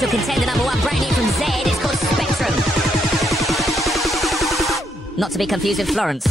local contender number one, brand new from Z. It's called Spectrum. Not to be confused with Florence.